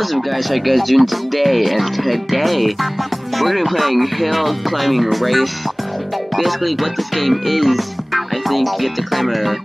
What's up guys, how you guys doing today? And today, we're gonna be playing Hill Climbing Race. Basically, what this game is, I think you have to climb a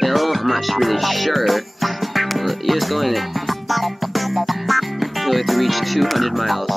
hill, I'm not really sure. You're just going to, you have to reach 200 miles.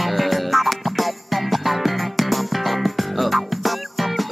Uh, oh.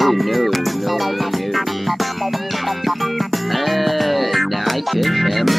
Oh no, no, no, no. Uh, I could, fam.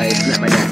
I snap my neck.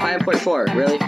Five point four, really?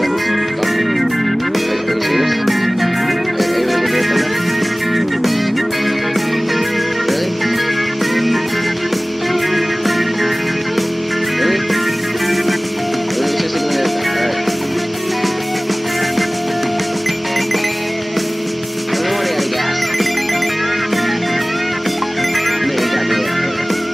Okay.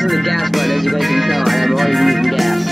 pressing the gas button, as you guys can tell, I have already used gas.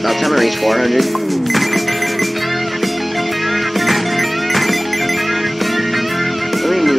About time I reach 400.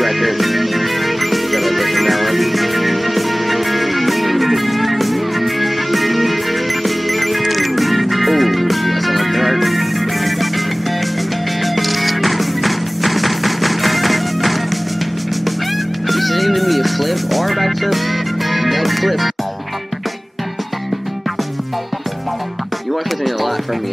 record.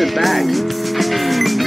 it back. Hmm.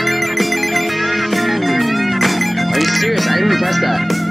Are you serious? I didn't press that.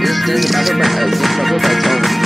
This is another my husband, my husband.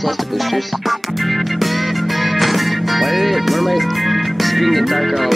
plus the boosters. Why did am I screen attack on?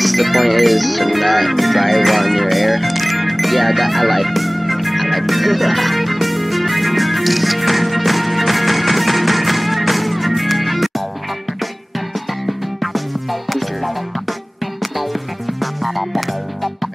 guess the point is to not dry it while in your air. Yeah, that I like. I like.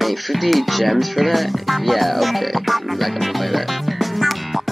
Wait, 50 gems for that? Yeah, okay. I'm not gonna play that.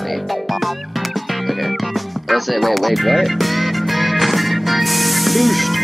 Wait. Okay. That's it, wait, wait, what? Boost!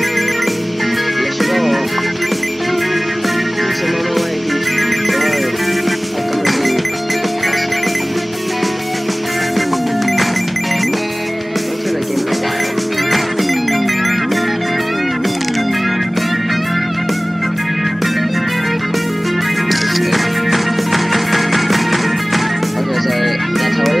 That's how it is.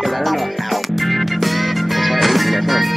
because I don't know how. That's why I use my phone.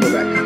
Go back.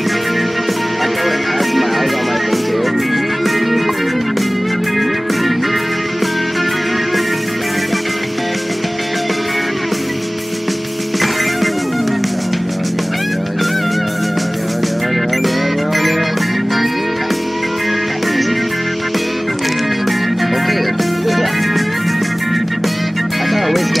always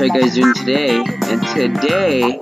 how you guys doing today. And today,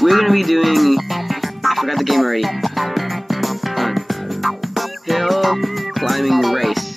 we're gonna be doing. I forgot the game already. Hill climbing race.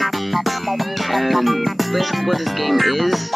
And basically, what this game is